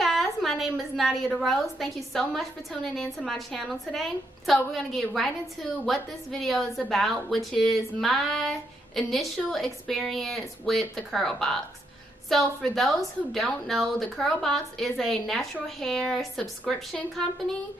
guys, my name is Nadia the Rose. Thank you so much for tuning in to my channel today. So we're going to get right into what this video is about, which is my initial experience with the Curl Box. So for those who don't know, the Curl Box is a natural hair subscription company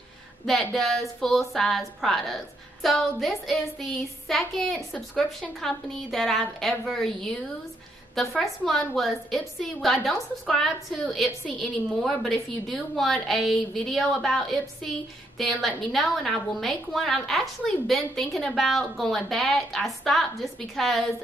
that does full-size products. So this is the second subscription company that I've ever used. The first one was Ipsy. I don't subscribe to Ipsy anymore, but if you do want a video about Ipsy, then let me know and I will make one. I've actually been thinking about going back. I stopped just because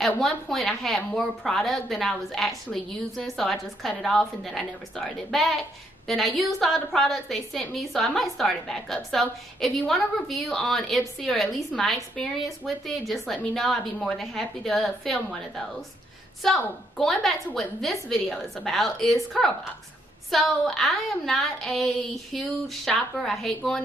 at one point I had more product than I was actually using, so I just cut it off and then I never started it back. Then I used all the products they sent me, so I might start it back up. So if you want a review on Ipsy or at least my experience with it, just let me know. I'd be more than happy to film one of those. So going back to what this video is about is Curlbox. So I am not a huge shopper. I hate going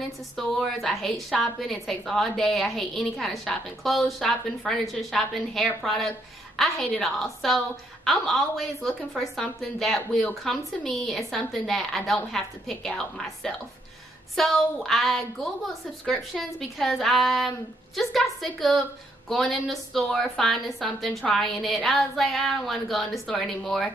into stores. I hate shopping. It takes all day. I hate any kind of shopping. Clothes shopping, furniture shopping, hair products. I hate it all. So I'm always looking for something that will come to me and something that I don't have to pick out myself. So I Googled subscriptions because I just got sick of going in the store, finding something, trying it. I was like, I don't want to go in the store anymore.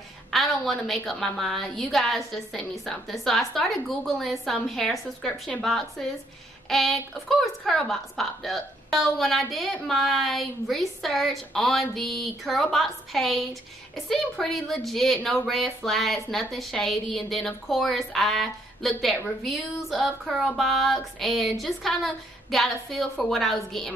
I don't want to make up my mind. You guys just sent me something. So I started Googling some hair subscription boxes. And of course, Curlbox popped up. So when I did my research on the Curlbox page, it seemed pretty legit, no red flags, nothing shady. And then of course I looked at reviews of Curlbox and just kind of got a feel for what I was getting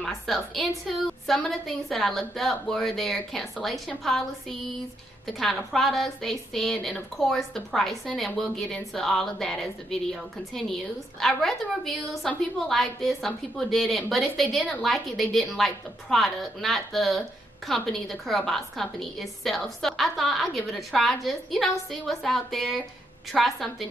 myself into. Some of the things that I looked up were their cancellation policies, the kind of products they send, and of course the pricing, and we'll get into all of that as the video continues. I read the reviews. Some people liked it, some people didn't, but if they didn't like it, they didn't like the product, not the company, the Curlbox company itself. So I thought I'd give it a try, just, you know, see what's out there, try something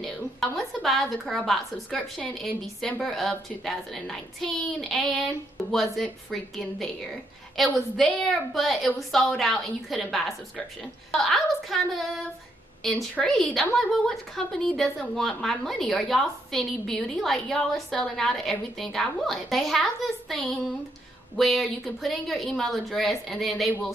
new. I went to buy the Curlbox subscription in December of 2019 and it wasn't freaking there. It was there, but it was sold out and you couldn't buy a subscription. So I was kind of intrigued. I'm like, well, which company doesn't want my money? Are y'all Fenty Beauty? Like, y'all are selling out of everything I want. They have this thing where you can put in your email address and then they will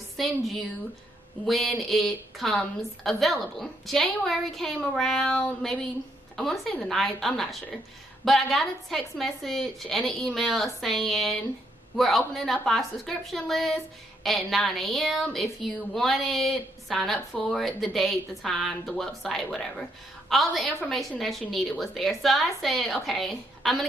send you when it comes available. January came around, maybe, I want to say the 9th, I'm not sure. But I got a text message and an email saying, we're opening up our subscription list at 9 a.m. If you want it, sign up for it, the date, the time, the website, whatever. All the information that you needed was there. So I said, okay, I'm to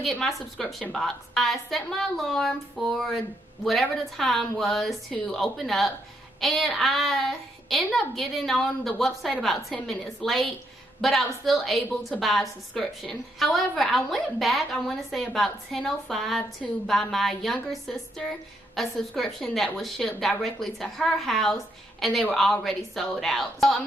get my subscription box. I set my alarm for whatever the time was to open up and I end up getting on the website about 10 minutes late but I was still able to buy a subscription. However, I went back, I want to say about 10.05 to buy my younger sister a subscription that was shipped directly to her house and they were already sold out. So I'm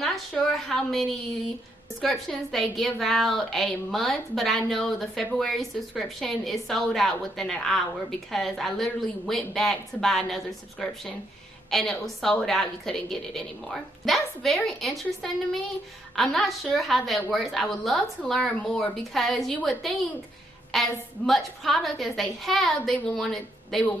not sure how many subscriptions they give out a month but I know the February subscription is sold out within an hour because I literally went back to buy another subscription and it was sold out you couldn't get it anymore. That's very interesting to me. I'm not sure how that works. I would love to learn more because you would think as much product as they have they would want to they would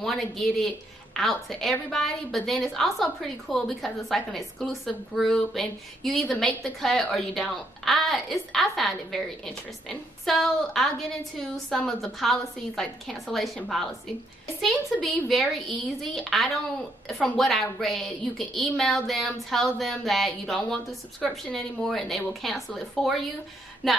want to get it out to everybody. But then it's also pretty cool because it's like an exclusive group and you either make the cut or you don't. I it's i found it very interesting so i'll get into some of the policies like the cancellation policy it seemed to be very easy i don't from what i read you can email them tell them that you don't want the subscription anymore and they will cancel it for you now,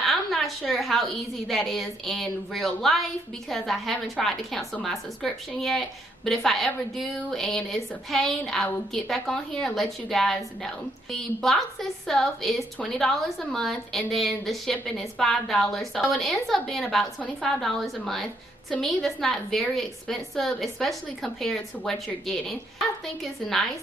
I'm not sure how easy that is in real life because I haven't tried to cancel my subscription yet. But if I ever do and it's a pain, I will get back on here and let you guys know. The box itself is $20 a month and then the shipping is $5. So it ends up being about $25 a month. To me that's not very expensive especially compared to what you're getting. I think it's nice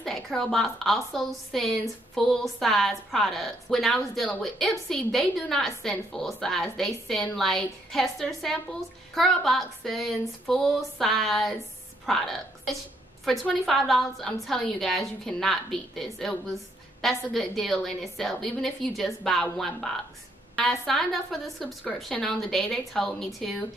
that curlbox also sends full size products. When i was dealing with ipsy they do not send full size they send like tester samples. Curlbox sends full size products. It's, for $25 i'm telling you guys you cannot beat this. It was that's a good deal in itself even if you just buy one box I signed up for the subscription on the day they told me to.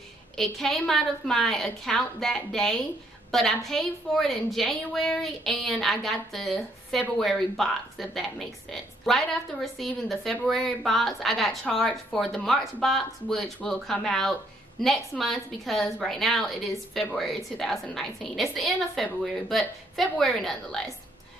It came out of my account that day, but I paid for it in January and I got the February box, if that makes sense. Right after receiving the February box, I got charged for the March box, which will come out next month because right now it is February 2019. It's the end of February, but February nonetheless.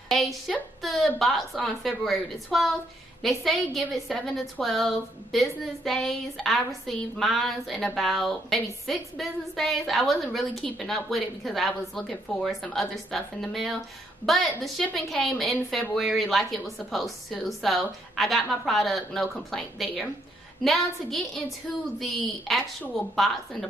They shipped the box on February the 12th. They say give it 7 to 12 business days. I received mine in about maybe 6 business days. I wasn't really keeping up with it because I was looking for some other stuff in the mail. But the shipping came in February like it was supposed to. So I got my product, no complaint there. Now to get into the actual box and the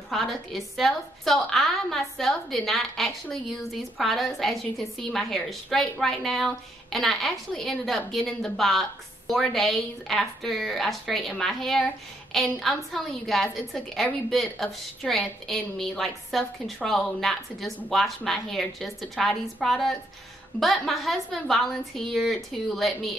product itself. So I myself did not actually use these products. As you can see, my hair is straight right now. And I actually ended up getting the box four days after I straightened my hair. And I'm telling you guys, it took every bit of strength in me, like self-control, not to just wash my hair just to try these products. But my husband volunteered to let me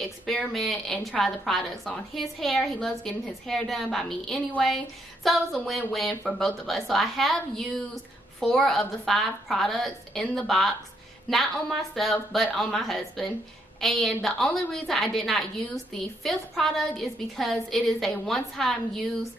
experiment and try the products on his hair. He loves getting his hair done by me anyway. So it was a win-win for both of us. So I have used four of the five products in the box. Not on myself, but on my husband. And the only reason I did not use the fifth product is because it is a one-time use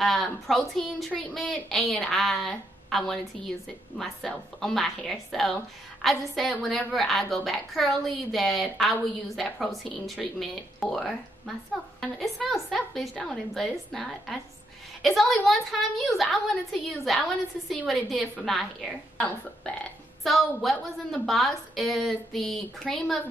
um, protein treatment and I I wanted to use it myself on my hair. So I just said whenever I go back curly that I will use that protein treatment for myself. It sounds selfish, don't it? But it's not. I just, it's only one time use. I wanted to use it. I wanted to see what it did for my hair. I don't feel bad. So what was in the box is the Creme of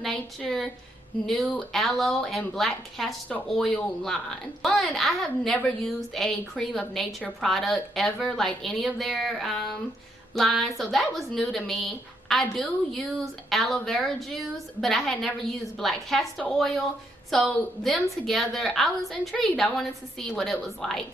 Nature new aloe and black castor oil line. One i have never used a creme of nature product ever like any of their um lines. So that was new to me. I do use aloe vera juice but i had never used black castor oil. So them together i was intrigued. I wanted to see what it was like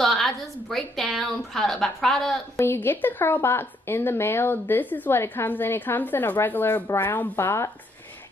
so I just break down product by product. When you get the curl box in the mail, this is what it comes in. It comes in a regular brown box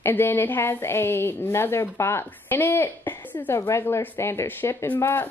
and then it has a, another box in it. This is a regular standard shipping box.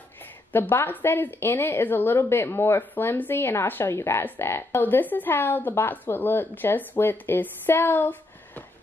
The box that is in it is a little bit more flimsy and I'll show you guys that. So this is how the box would look just with itself.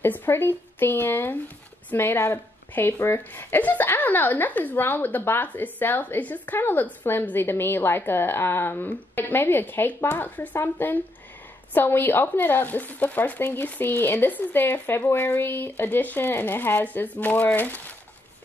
It's pretty thin. It's made out of paper. It's just, I don't know, nothing's wrong with the box itself. It just kind of looks flimsy to me like a, um, like maybe a cake box or something. So when you open it up, this is the first thing you see. And this is their February edition. And it has just more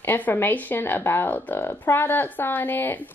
information about the products on it.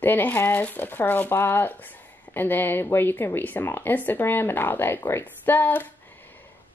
Then it has a curl box. And then where you can reach them on Instagram and all that great stuff.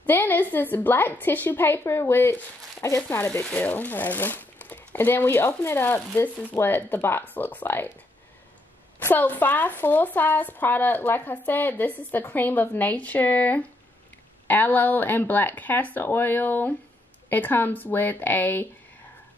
Then it's this black tissue paper, which I guess not a big deal, whatever. And then when you open it up, this is what the box looks like. So five full-size product. Like I said, this is the Creme of Nature aloe and black castor oil. It comes with a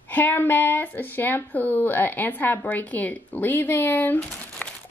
hair mask, a shampoo, an anti-breakage leave-in,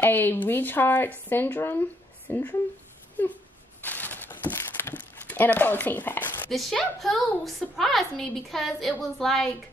a recharge syndrome, syndrome. And a protein pack. The shampoo surprised me because it was like,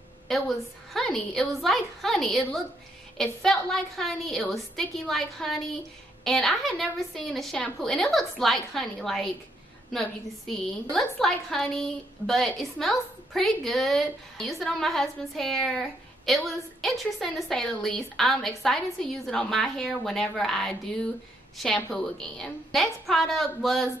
it was honey. It was like honey. It looked it felt like honey. It was sticky like honey. And I had never seen a shampoo. And it looks like honey. Like, I don't know if you can see. It looks like honey, but it smells pretty good. I used it on my husband's hair. It was interesting to say the least. I'm excited to use it on my hair whenever I do shampoo again. Next product was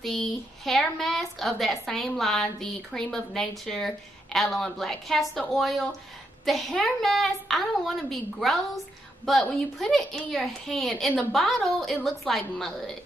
the hair mask of that same line, the Creme of Nature Aloe and Black Castor Oil. The hair mask, I don't want to be gross, but when you put it in your hand, in the bottle, it looks like mud.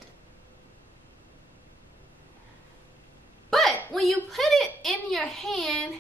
But when you put it in your hand,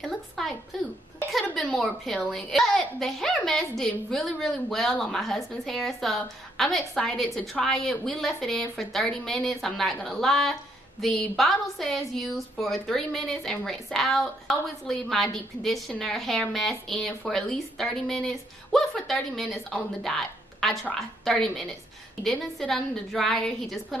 it looks like poop. It could have been more appealing. But the hair mask did really, really well on my husband's hair. So I'm excited to try it. We left it in for 30 minutes. I'm not going to lie. The bottle says use for three minutes and rinse out. I always leave my deep conditioner hair mask in for at least 30 minutes. Well, for 30 minutes on the dot. I try 30 minutes. He didn't sit under the dryer. He just put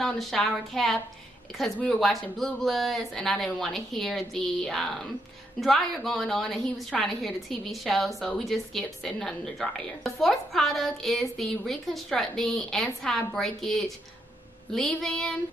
on the shower cap. Because we were watching Blue Bloods and I didn't want to hear the um, dryer going on and he was trying to hear the TV show so we just skipped sitting under the dryer. The fourth product is the Reconstructing Anti-Breakage Leave-In.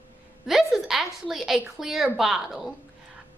This is actually a clear bottle.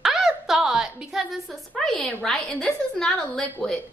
I thought because it's a spray-in, right? And this is not a liquid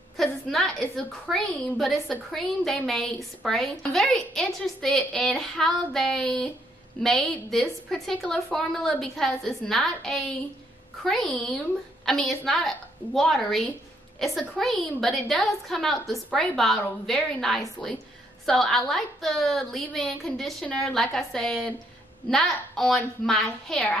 because it's not it's a cream but it's a cream they made spray i'm very interested in how they made this particular formula because it's not a cream. I mean it's not watery. It's a cream but it does come out the spray bottle very nicely. So i like the leave-in conditioner. Like i said not on my hair. I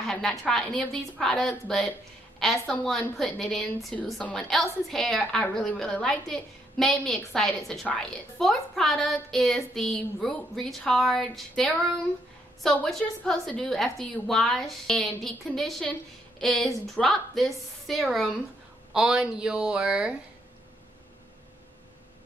have not tried any of these products but as someone putting it into someone else's hair i really really liked it. Made me excited to try it. Fourth product is the root recharge serum so what you're supposed to do after you wash and deep condition is drop this serum on your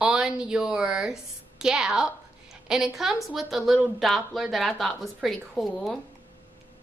on your scalp. And it comes with a little doppler that I thought was pretty cool.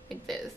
Like this.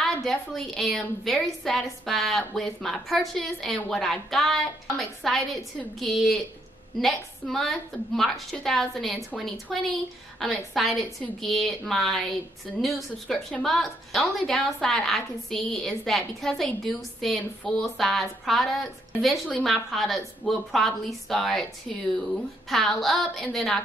I definitely am very satisfied with my purchase and what I got. I'm excited to get next month march 2020 i'm excited to get my new subscription box. The only downside i can see is that because they do send full size products eventually my products will probably start to pile up and then i'll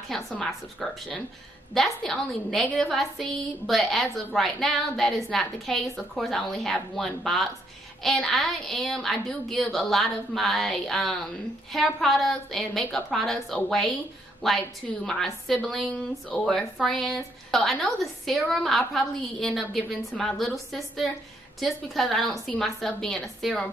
cancel my subscription that's the only negative I see, but as of right now, that is not the case. Of course, I only have one box. And I am, I do give a lot of my um, hair products and makeup products away like to my siblings or friends. So I know the serum I'll probably end up giving to my little sister just because I don't see myself being a serum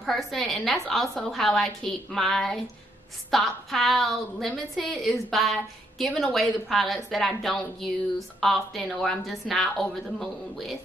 person. And that's also how I keep my stockpile limited is by giving away the products that I don't use often or I'm just not over the moon with.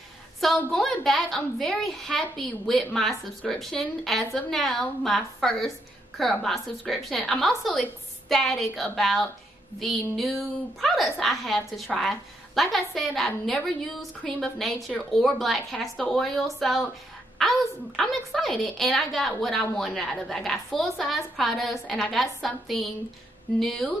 So going back, I'm very happy with my subscription as of now, my first Curlbox subscription. I'm also ecstatic about the new products I have to try. Like I said, I've never used Creme of Nature or Black Castor Oil, so I was I'm excited and I got what I wanted out of it. I got full size products and I got something new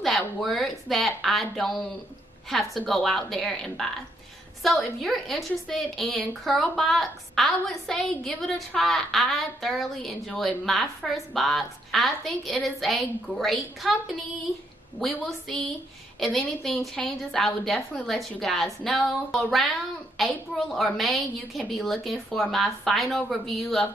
that works that I don't have to go out there and buy. So if you're interested in Curl Box, I would say give it a try. I thoroughly enjoyed my first box. I think it is a great company. We will see. If anything changes, I will definitely let you guys know. Around April or May, you can be looking for my final review of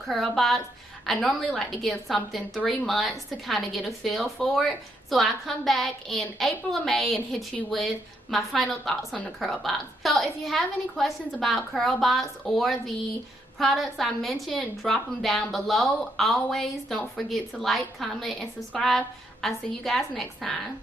Curl Box. I normally like to give something three months to kind of get a feel for it. So I come back in April or May and hit you with my final thoughts on the Curl Box. So if you have any questions about Curl Box or the products I mentioned, drop them down below. Always don't forget to like, comment, and subscribe. I'll see you guys next time.